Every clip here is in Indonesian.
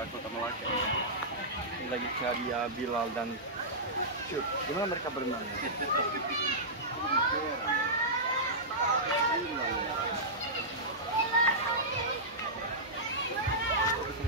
kota Melaka. Ini lagi cari ya Bilal dan Cut. Gimana mereka berenang?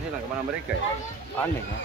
Hilang ke mana mereka ya? Aneh ya.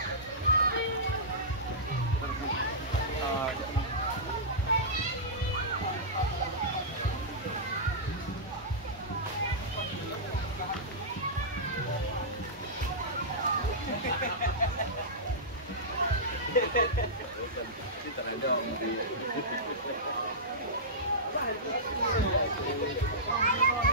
Kita